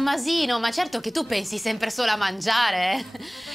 Tommasino, ma certo che tu pensi sempre solo a mangiare, eh?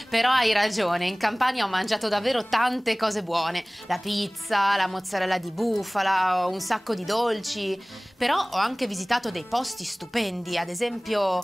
Però hai ragione, in Campania ho mangiato davvero tante cose buone. La pizza, la mozzarella di bufala, un sacco di dolci. Però ho anche visitato dei posti stupendi, ad esempio...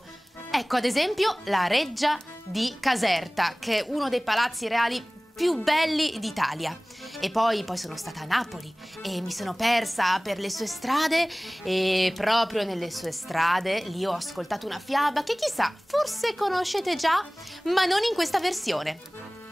Ecco, ad esempio, la Reggia di Caserta, che è uno dei palazzi reali più belli d'Italia. E poi, poi sono stata a Napoli e mi sono persa per le sue strade e proprio nelle sue strade lì ho ascoltato una fiaba che chissà, forse conoscete già, ma non in questa versione.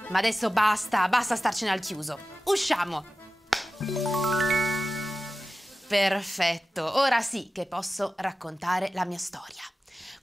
Ma adesso basta, basta starcene al chiuso. Usciamo! Perfetto, ora sì che posso raccontare la mia storia.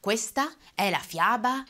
Questa è la fiaba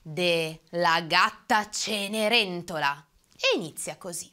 della gatta Cenerentola e inizia così.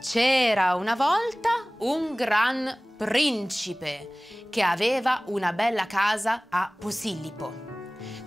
C'era una volta un gran principe che aveva una bella casa a Posillipo.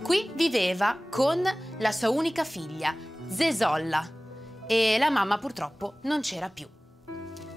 Qui viveva con la sua unica figlia, Zesolla, e la mamma purtroppo non c'era più.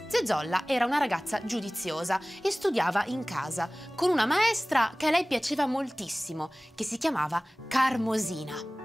Zezolla era una ragazza giudiziosa e studiava in casa con una maestra che a lei piaceva moltissimo, che si chiamava Carmosina.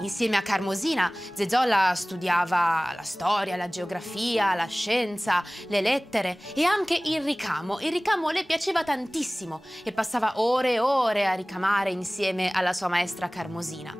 Insieme a Carmosina, Zezolla studiava la storia, la geografia, la scienza, le lettere e anche il ricamo. Il ricamo le piaceva tantissimo e passava ore e ore a ricamare insieme alla sua maestra Carmosina.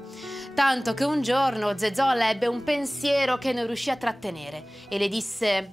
Tanto che un giorno Zezolla ebbe un pensiero che non riuscì a trattenere e le disse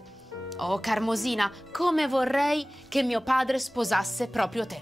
«Oh Carmosina, come vorrei che mio padre sposasse proprio te!»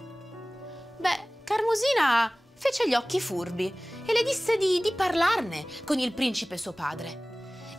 Beh, Carmosina fece gli occhi furbi e le disse di, di parlarne con il principe suo padre.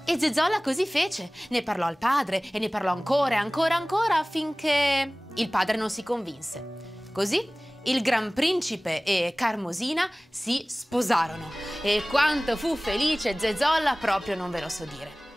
E Zezolla così fece, ne parlò al padre e ne parlò ancora e ancora ancora finché il padre non si convinse. Così il gran principe e Carmosina si sposarono e quanto fu felice Zezolla proprio non ve lo so dire.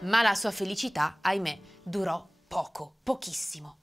Ma la sua felicità, ahimè, durò poco, pochissimo,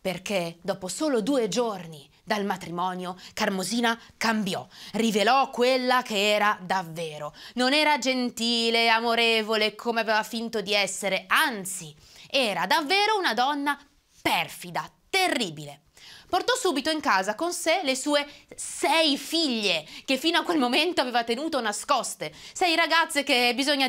perché dopo solo due giorni dal matrimonio, Carmosina cambiò, rivelò quella che era davvero. Non era gentile, amorevole come aveva finto di essere, anzi, era davvero una donna perfida, terribile. Portò subito in casa con sé le sue sei figlie, che fino a quel momento aveva tenuto nascoste. Sei ragazze che, bisogna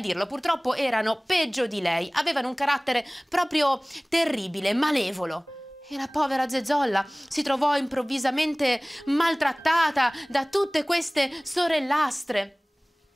dirlo, purtroppo erano peggio di lei, avevano un carattere proprio terribile, malevolo. E la povera Zezolla si trovò improvvisamente maltrattata da tutte queste sorellastre.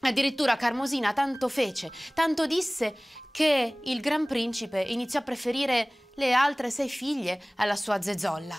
Addirittura Carmosina tanto fece, tanto disse, che il gran principe iniziò a preferire le altre sei figlie alla sua Zezolla.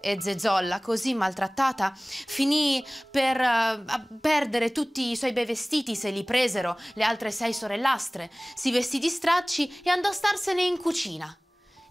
E Zezolla, così maltrattata, finì per uh, perdere tutti i suoi bei vestiti se li presero le altre sei sorellastre, si vestì di stracci e andò a starsene in cucina.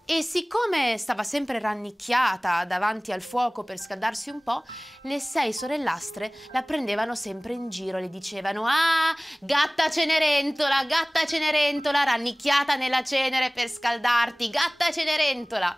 E siccome stava sempre rannicchiata davanti al fuoco per scaldarsi un po', le sei sorellastre la prendevano sempre in giro, le dicevano «Ah, gatta Cenerentola, gatta Cenerentola, rannicchiata nella cenere per scaldarti, gatta Cenerentola!»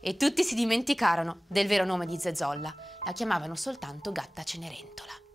E tutti si dimenticarono del vero nome di Zezolla, la chiamavano soltanto gatta Cenerentola.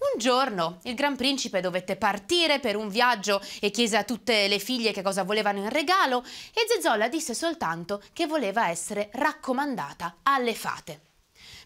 Un giorno il Gran Principe dovette partire per un viaggio e chiese a tutte le figlie che cosa volevano in regalo e Zezolla disse soltanto che voleva essere raccomandata alle fate.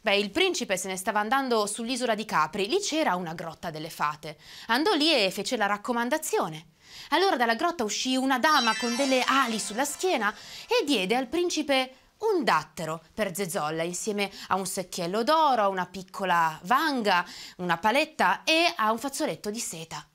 Beh, il principe se ne stava andando sull'isola di Capri, lì c'era una grotta delle fate. Andò lì e fece la raccomandazione. Allora dalla grotta uscì una dama con delle ali sulla schiena e diede al principe un dattero per Zezolla insieme a un secchiello d'oro, a una piccola vanga, una paletta e a un fazzoletto di seta.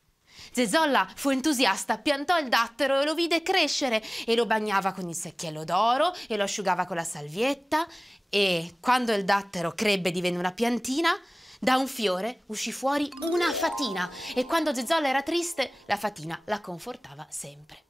Zezolla fu entusiasta, piantò il dattero e lo vide crescere e lo bagnava con il secchiello d'oro e lo asciugava con la salvietta e quando il dattero crebbe e divenne una piantina, da un fiore uscì fuori una fatina e quando Zezolla era triste la fatina la confortava sempre.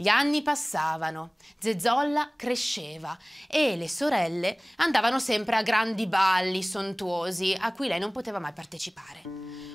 Gli anni passavano, Zezolla cresceva e le sorelle andavano sempre a grandi balli sontuosi a cui lei non poteva mai partecipare.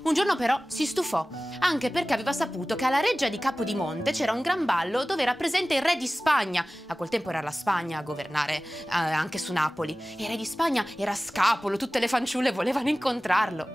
Un giorno però si stufò, anche perché aveva saputo che alla reggia di Capodimonte c'era un gran ballo dove era presente il re di Spagna. A quel tempo era la Spagna a governare eh, anche su Napoli. Il re di Spagna era scapolo, tutte le fanciulle volevano incontrarlo.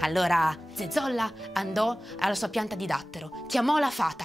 Allora Zezolla andò alla sua pianta di dattero, chiamò la fata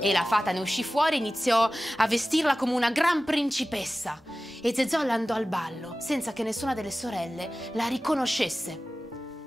e la fata ne uscì fuori e iniziò a vestirla come una gran principessa. E Zezolla andò al ballo senza che nessuna delle sorelle la riconoscesse.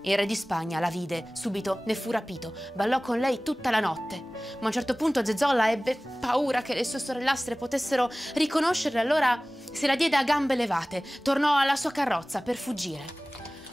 Il re di Spagna la vide, subito ne fu rapito, ballò con lei tutta la notte. Ma a un certo punto Zezolla ebbe paura che le sue sorellastre potessero riconoscerle, allora se la diede a gambe levate, tornò alla sua carrozza per fuggire.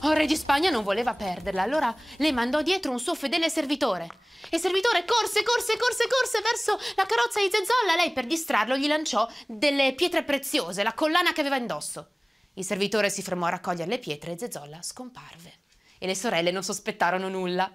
Oh, il re di Spagna non voleva perderla, allora le mandò dietro un suo fedele servitore. E il servitore corse, corse, corse, corse verso la carrozza di Zezolla. Lei, per distrarlo, gli lanciò delle pietre preziose, la collana che aveva indosso. Il servitore si fermò a raccogliere le pietre e Zezolla scomparve e le sorelle non sospettarono nulla.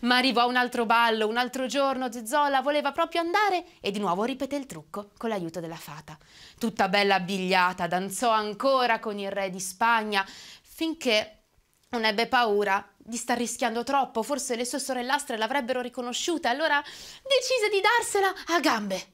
Ma arrivò un altro ballo, un altro giorno, Zezzola voleva proprio andare e di nuovo ripeté il trucco con l'aiuto della fata. Tutta bella abbigliata, danzò ancora con il re di Spagna finché non ebbe paura di star rischiando troppo, forse le sue sorellastre l'avrebbero riconosciuta, allora decise di darsela a gambe.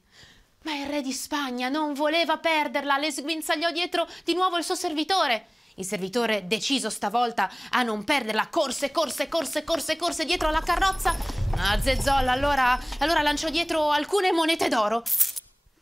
Ma il re di Spagna non voleva perderla, le sguinzagliò dietro di nuovo il suo servitore il servitore, deciso stavolta a non perderla, corse, corse, corse, corse, corse dietro alla carrozza. Ma Zezzolla allora, allora lanciò dietro alcune monete d'oro.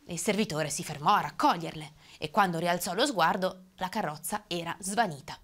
Il servitore si fermò a raccoglierle e quando rialzò lo sguardo la carrozza era svanita.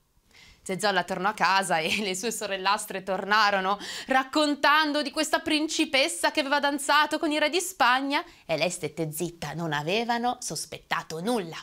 Zezzolla tornò a casa e le sue sorellastre tornarono raccontando di questa principessa che aveva danzato con il re di Spagna e lei stette zitta, non avevano sospettato nulla.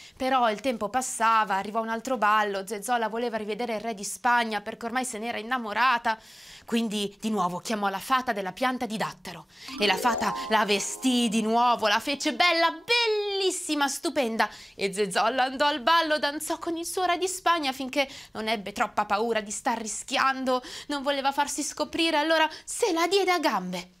Però il tempo passava, arrivò un altro ballo, Zezzola voleva rivedere il re di Spagna perché ormai se n'era innamorata. Quindi di nuovo chiamò la fata della pianta di dattero e la fata la vestì di nuovo, la fece bella, bellissima, stupenda e Zezzolla andò al ballo, danzò con il suo re di Spagna finché non ebbe troppa paura di star rischiando, non voleva farsi scoprire, allora se la diede a gambe.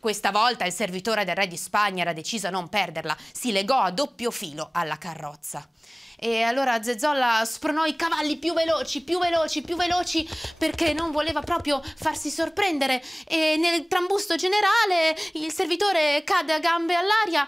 Questa volta il servitore del re di Spagna era deciso a non perderla, si legò a doppio filo alla carrozza. E allora Zezzolla spronò i cavalli più veloci, più veloci, più veloci, perché non voleva proprio farsi sorprendere. E nel trambusto generale il servitore cadde a gambe all'aria,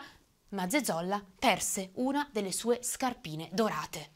ma Zezzolla perse una delle sue scarpine dorate.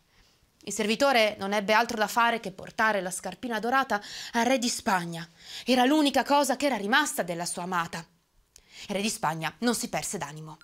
Il servitore non ebbe altro da fare che portare la scarpina dorata al re di Spagna. Era l'unica cosa che era rimasta della sua amata. Re di Spagna non si perse d'animo.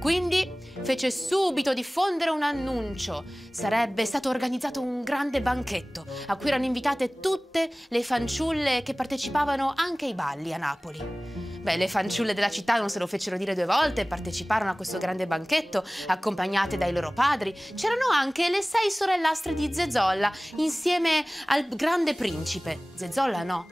Quindi fece subito diffondere un annuncio. Sarebbe stato organizzato un grande banchetto a cui erano invitate tutte le fanciulle che partecipavano anche ai balli a Napoli. Beh, le fanciulle della città non se lo fecero dire due volte, parteciparono a questo grande banchetto, accompagnate dai loro padri. C'erano anche le sei sorellastre di Zezolla, insieme al grande principe. Zezolla no,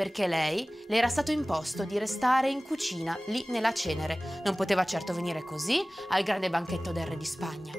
perché lei le era stato imposto di restare in cucina lì nella cenere. Non poteva certo venire così al grande banchetto del re di Spagna.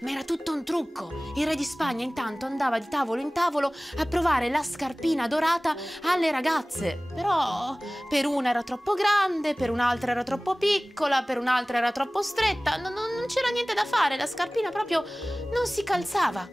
Ma era tutto un trucco. Il re di Spagna intanto andava di tavolo in tavolo a provare la scarpina dorata alle ragazze. Però per una era troppo grande, per un'altra era troppo piccola, per un'altra era troppo stretta. Non, non c'era niente da fare, la scarpina proprio non si calzava.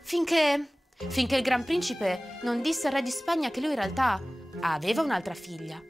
Finché finché il Gran Principe non disse al re di Spagna che lui in realtà aveva un'altra figlia.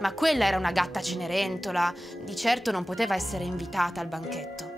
Ma quella era una gatta cenerentola, di certo non poteva essere invitata al banchetto.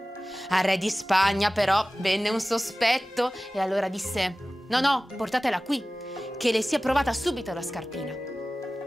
Al re di Spagna però venne un sospetto e allora disse no no, portatela qui, che le sia provata subito la scarpina.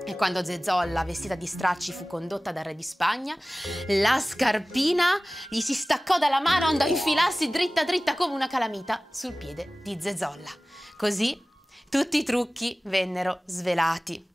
E quando Zezzolla, vestita di stracci, fu condotta dal re di Spagna, la scarpina gli si staccò dalla mano e andò a infilarsi dritta dritta come una calamita sul piede di Zezzolla. Così tutti i trucchi vennero svelati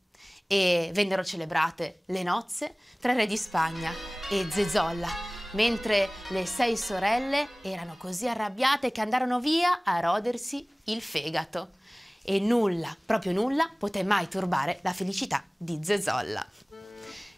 e vennero celebrate le nozze tra re di Spagna e Zezolla, mentre le sei sorelle erano così arrabbiate che andarono via a rodersi il fegato. E nulla, proprio nulla, poté mai turbare la felicità di Zezolla.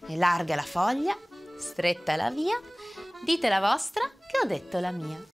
E larga la foglia, stretta la via, dite la vostra che ho detto la mia.